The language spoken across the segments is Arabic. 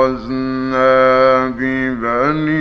وجاوزنا ببني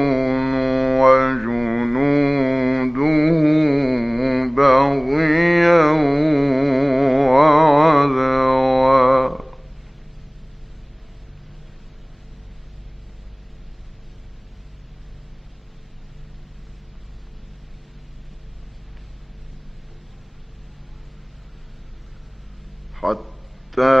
حتى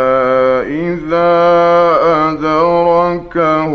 إذا أدركه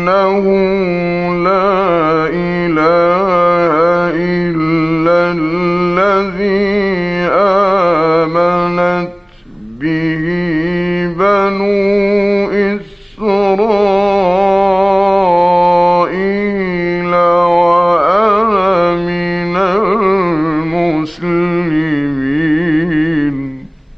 أنه لا إله إلا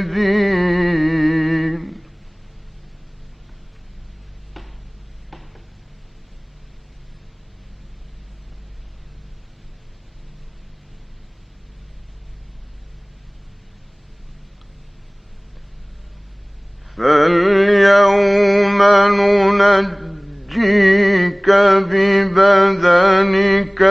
المفسدين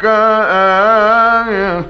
خلفك آية.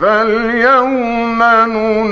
فاليوم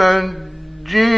ننجيك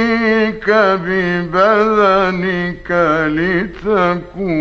ببدنك لتكون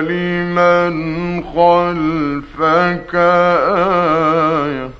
لمن خلفك آية.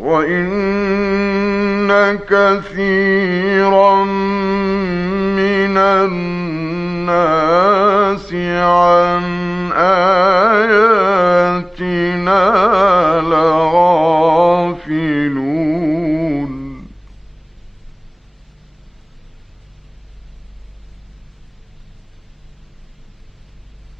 وإن كثيرا من الناس عن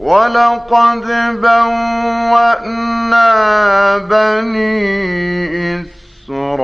ولقد بوأنا بني إسرائيل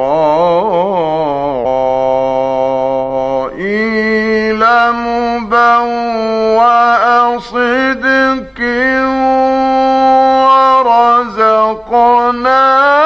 مبوأ صدق ورزقناه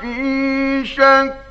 في شك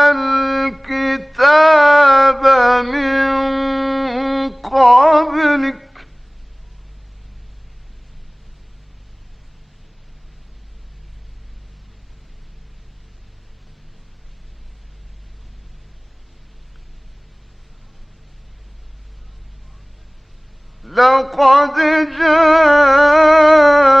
لقد جاء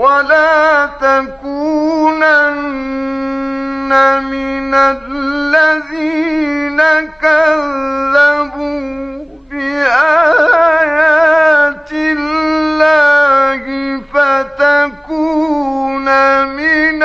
ولا تكونن من الذين كذبوا بآيات الله فتكون من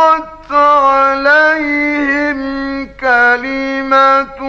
حقت عليهم كلمة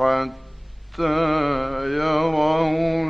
حتى يرون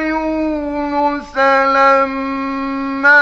يونس لما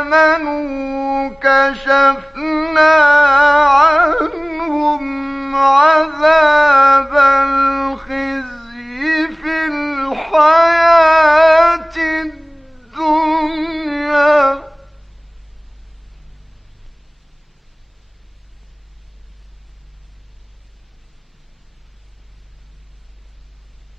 آمنوا كشفنا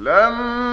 لم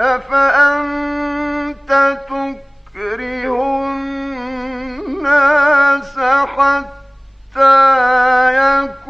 أفأنت تكره الناس حتى يكون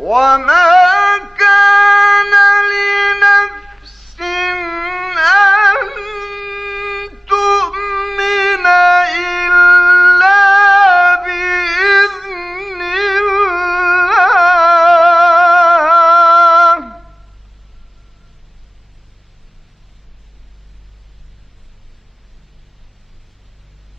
وما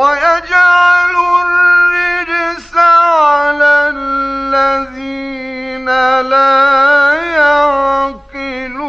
ويجعل الرجس على الذين لا يعقلون.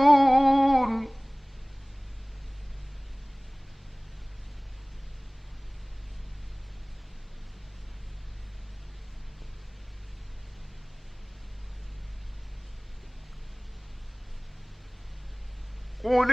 قل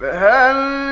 فهل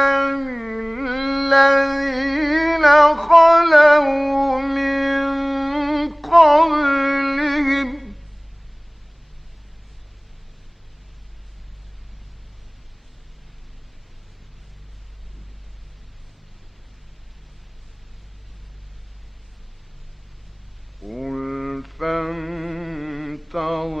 انتظروا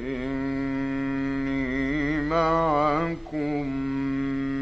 إني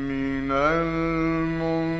من المنتظرين.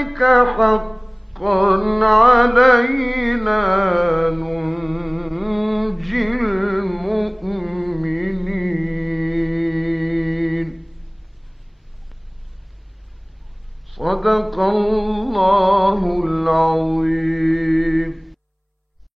ذلك حقا علينا ننجي المؤمنين. صدق الله العظيم.